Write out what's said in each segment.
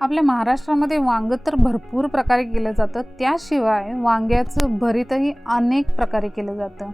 आपल्या महाराष्ट्रामध्ये वांगं तर भरपूर प्रकारे केलं जातं. त्याशिवाय वांग्याचं भरीतही अनेक प्रकारे केलं जातं.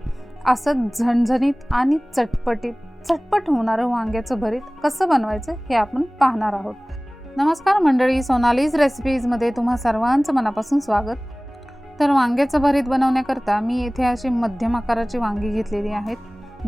असं झणझणीत आणि चटपटीत चटपट होणारं वांग्याचं भरीत कसं बनवायचं हे आपण पाहणार आहोत. नमस्कार मंडळी सोनालीज रेसिपीजमध्ये तुम्हा सर्वांचं मनापासून स्वागत. तर वांग्याचं भरीत बनवण्याकरता मी इथे अशी मध्यम आकाराची वांगी घेतलेली आहेत.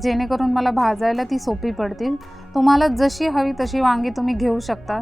जेणेकरून मला भाजायला ती सोपी पडतील. तुम्हाला जशी हवी तशी वांगी तुम्ही घेऊ शकता.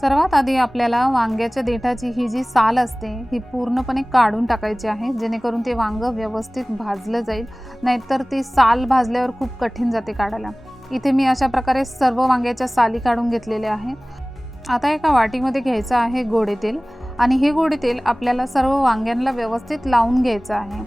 सर्वात आधी आपल्याला वांग्याच्या देठाची ही जी साल असते ही पूर्णपणे काढून टाकायची आहे जेणेकरून ते वांग व्यवस्थित भाजलं जाईल. नाहीतर ती साल भाजल्यावर खूप कठीण जाते काढायला. इथे मी अशा प्रकारे सर्व वांग्याच्या साली काढून घेतलेल्या आहेत आता एका वाटीमध्ये घ्यायचं आहे गोडे तेल आणि हे गोडे तेल आपल्याला सर्व वांग्यांना व्यवस्थित लावून घ्यायचं आहे.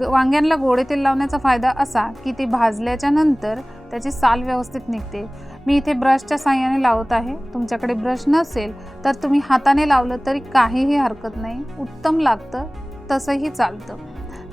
ग वांग्यांना गोडे तेल लावण्याचा फायदा असा की ते भाजल्याच्या नंतर त्याची साल व्यवस्थित निघते. मी इथे ब्रशच्या साह्याने लावत आहे. तुमच्याकडे ब्रश नसेल तर तुम्ही हाताने लावलं तरी काहीही हरकत नाही. उत्तम लागतं तसंही चालतं.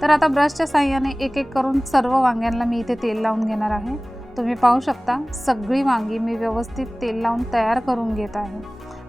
तर आता ब्रशच्या साह्याने एक एक करून सर्व वांग्यांना मी इथे तेल लावून घेणार आहे. तुम्ही पाहू शकता सगळी वांगी मी व्यवस्थित तेल लावून तयार करून घेत आहे.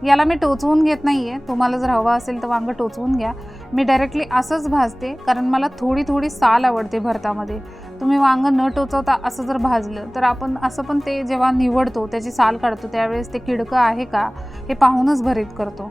याला मी टोचवून घेत नाही आहे तुम्हाला जर हवं असेल तर वांगं टोचवून घ्या. मी डायरेक्टली असंच भाजते कारण मला थोडी थोडी साल आवडते भरतामध्ये. तुम्ही वांगं न टोचवता असं जर भाजलं तर आपण असं पण ते जेव्हा निवडतो त्याची साल काढतो त्यावेळेस ते किडकं आहे का हे पाहूनच भरीत करतो.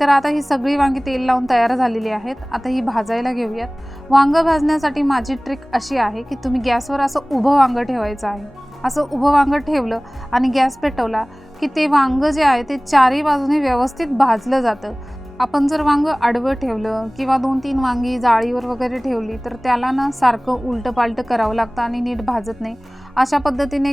तर आता ही सगळी वांगी तेल लावून तयार झालेली आहेत. आता ही भाजायला घेऊयात. वांगं भाजण्यासाठी माझी ट्रिक अशी आहे की तुम्ही गॅसवर असं उभं वांगं ठेवायचं आहे. असं उभं वांगं ठेवलं आणि गॅस पेटवला की ते वांग जे आहे ते चारही बाजूने व्यवस्थित भाजलं जातं. आपण जर वांग आडवं ठेवलं किंवा दोन तीन वांगी जाळीवर वगैरे ठेवली तर त्याला ना सारखं उलटं पालटं करावं लागतं आणि नीट भाजत नाही. अशा पद्धतीने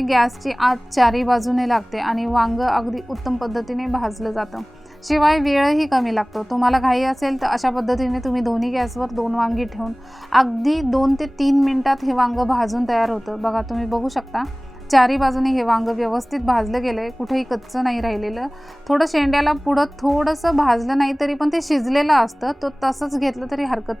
गॅसची आत चारही बाजूने लागते आणि वांग अगदी उत्तम पद्धतीने भाजलं जातं. शिवाय वेळही कमी लागतो. तुम्हाला घाई असेल तर अशा पद्धतीने तुम्ही दोन्ही गॅसवर दोन वांगी ठेवून अगदी दोन ते तीन मिनटात हे वांग भाजून तयार होतं. बघा तुम्ही बघू शकता. चारी बाजूने हे वांग व्यवस्थित भाजलं गेलं आहे कुठेही कच्चं नाही राहिलेलं. थोडं शेंड्याला पुढं थोडंसं भाजलं नाही तरी पण ते शिजलेलं असतं. तो तसंच घेतलं तरी हरकत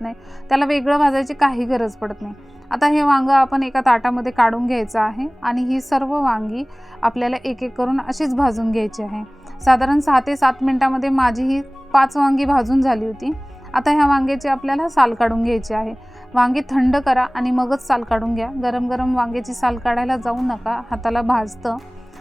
नाही. त्याला वेगळं भाजायची काही गरज पडत नाही. आता हे वांगं आपण एका ताटामध्ये काढून घ्यायचं आहे आणि ही सर्व वांगी आपल्याला एक एक करून अशीच भाजून घ्यायची आहे. साधारण सहा ते सात मिनटामध्ये माझी ही पाच वांगी भाजून झाली होती. आता ह्या वांग्याची आपल्याला साल काढून घ्यायची आहे. वांगी थंड करा आणि मगच साल काढून घ्या. गरम गरम वांग्याची साल काढायला जाऊ नका हाताला भाजतं.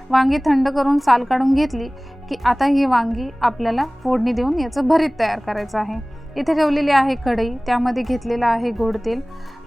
वांगी थंड करून साल काढून घेतली की आता ही वांगी आपल्याला फोडणी देऊन याचं भरीत तयार करायचं आहे. इथे ठेवलेली आहे कढई त्यामध्ये घेतलेलं आहे गोड तेल.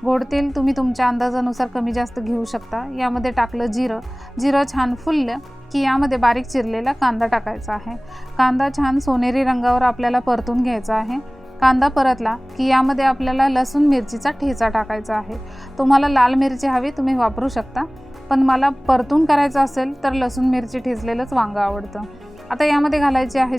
गोड तेल तुम्ही तुमच्या अंदाजानुसार कमी जास्त घेऊ शकता. यामध्ये टाकलं जिरं. जिरं छान फुललं की यामध्ये बारीक चिरलेला कांदा टाकायचा आहे. कांदा छान सोनेरी रंगावर आपल्याला परतून घ्यायचा आहे. कांदा परतला की यामध्ये आपल्याला लसूण मिरचीचा ठेचा टाकायचा आहे. तुम्हाला लाल मिरची हवी तुम्ही वापरू शकता. पण मला परतून करायचं असेल तर लसूण मिरची ठेचलेलंच वांगं आवडतं. आता यामध्ये घालायची आहे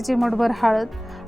चिमटभर हळद.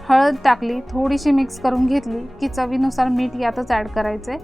हळद टाकली थोडीशी मिक्स करून घेतली की चवीनुसार मीठ यातच ॲड करायचे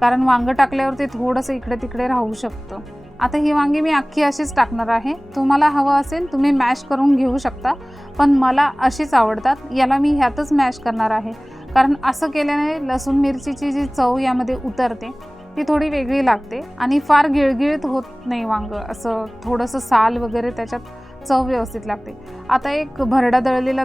कारण वांगं टाकल्यावर ते थोडंसं इकडे तिकडे राहू शकतं. आता ही वांगी मी अख्खी अशीच टाकणार आहे. तुम्हाला हवं असेल तुम्ही मॅश करून घेऊ शकता. पण मला अशीच आवडतात. याला मी ह्यातच मॅश करणार आहे. कारण असं केल्याने लसूण मिरचीची जी चव यामध्ये उतरते ती थोडी वेगळी लागते आणि फार गिळगिळीत होत नाही वांगं. असं थोडंसं साल वगैरे त्याच्यात चव व्यवस्थित लागते. आता एक भरडा दळलेला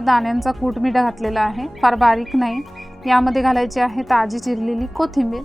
दाण्यांचा कूट मी घातलेला आहे. फार बारीक नाही. यामध्ये घालायची आहे ताजी चिरलेली कोथिंबीर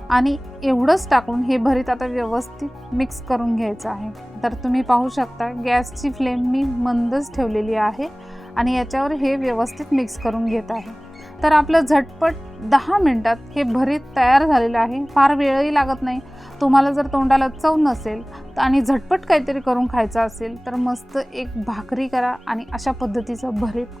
आणि एवढंच टाकून हे भरीत आता व्यवस्थित मिक्स करून घ्यायचं आहे. तर तुम्ही पाहू शकता गॅसची फ्लेम मी मंदच ठेवलेली आहे आणि याच्यावर हे व्यवस्थित मिक्स करून घेत आहे. तर आपलं झटपट दहा मिनटात हे भरीत तयार झालेलं आहे. फार वेळही लागत नाही. तुम्हाला जर तोंडाला चव नसेल तर आणि झटपट काहीतरी करून खायचं असेल तर मस्त एक भाकरी करा आणि अशा पद्धतीचं भरीत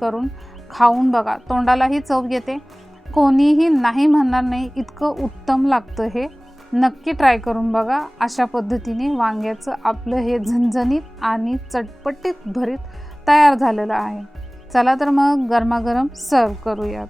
करून खाऊन बघा. तोंडालाही चव येते. कोणीही नाही म्हणणार नाही इतकं उत्तम लागतं हे. नक्की ट्राय करून बघा. अशा पद्धतीने वांग्याचं आपलं हे झणझणीत आणि चटपटीत भरीत तयार झालेलं आहे. चला तर मग गरमागरम सर्व करूयात.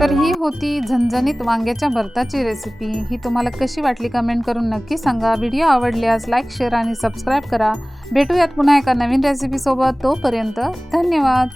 तर ही होती झणझणीत वांग्याच्या भरताची रेसिपी ही तुम्हाला कशी वाटली कमेंट करून नक्की सांगा. व्हिडिओ आवडल्यास लाईक शेअर आणि सबस्क्राईब करा. भेटूयात पुन्हा एका नवीन रेसिपीसोबत तोपर्यंत धन्यवाद.